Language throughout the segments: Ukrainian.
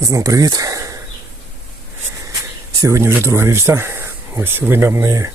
Знову привіт. Сьогодні вже друга вівця. Ось вим'я в неї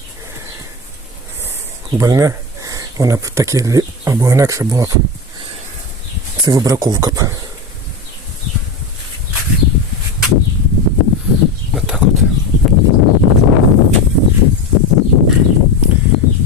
больне. Вона б таке або інакше була б. Це вибраковка б. Отак от.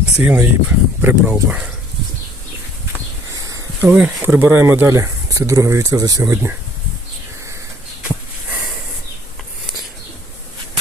Все рівно її би. Але прибираємо далі. Це друга вівця за сьогодні.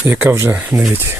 Яка вже навіть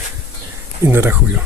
і не рахую.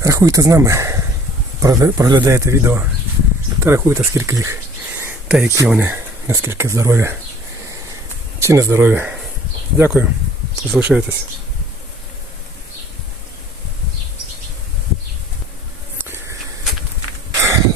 Рахуйте з нами, проглядаєте відео та рахуйте, скільки їх та які вони, наскільки здорові чи не здорові. Дякую, залишайтесь.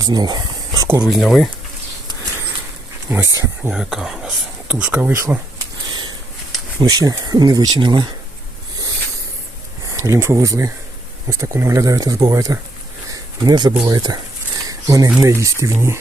Знову шкуру зняли. Ось яка у нас тушка вийшла. Ну ще не вичинили. Лімфовузли. Ось так вони не забувайте. Не забувайте. Вони не їстівні.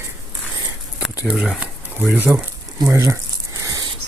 Тут я вже вирізав майже.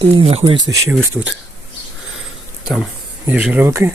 І знаходиться ще ось тут. Там є жировики.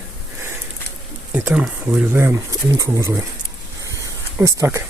І там вирізаємо лімфовузли. Ось так.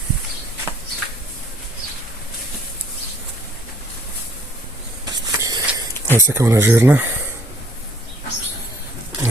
Ось яка вона жирна.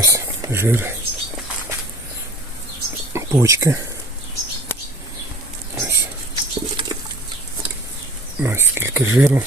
Ось жир. Почки. Ось. Ось скільки жиру.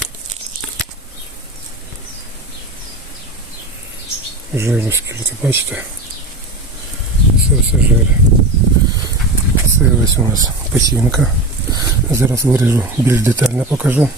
Жиру скільки, це бачите? Це все жир. Це ось у нас печінка. Зараз виріжу більш детально покажу.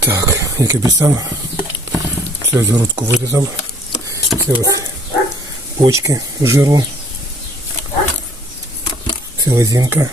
Так, як обіцяв, Це зародку вирізав. Це ось почки жиру. Селезінка.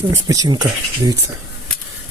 Це ось печінка, дивіться,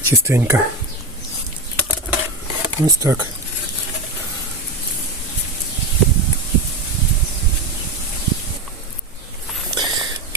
чистенька. Ось так.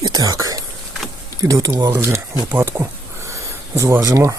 І так, підготували вже лопатку. Зважимо.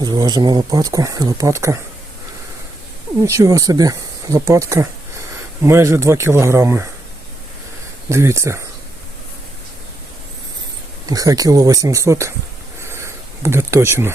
Зважимо лопатку, лопатка. Нічого собі, лопатка майже 2 кілограми. Дивіться. Нехай кіло 800 буде точно.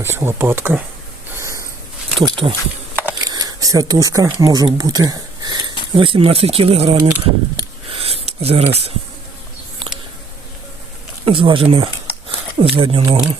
Ось лопатка. Тобто вся тушка може бути 18 кілограмів. Зараз зважимо задню ногу.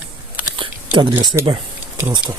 Так для себе просто.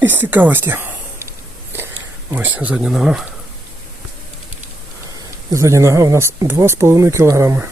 Із цікавості. Ось задня нога. Задня нога у нас 2,5 кілограми.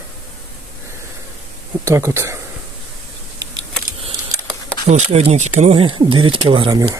Отак от. Лише одні тільки ноги 9 кілограмів.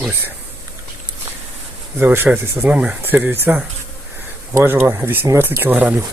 Ось. Залишайтеся з нами. Ця вівця важила 18 кілограмів.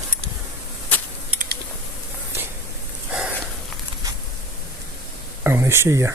А вони ще є.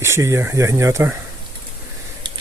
І ще є ягнята.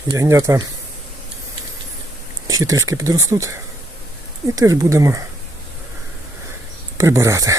Ягнята ще трішки підростуть. І теж будемо прибирати.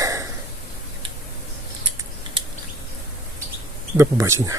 До побачення.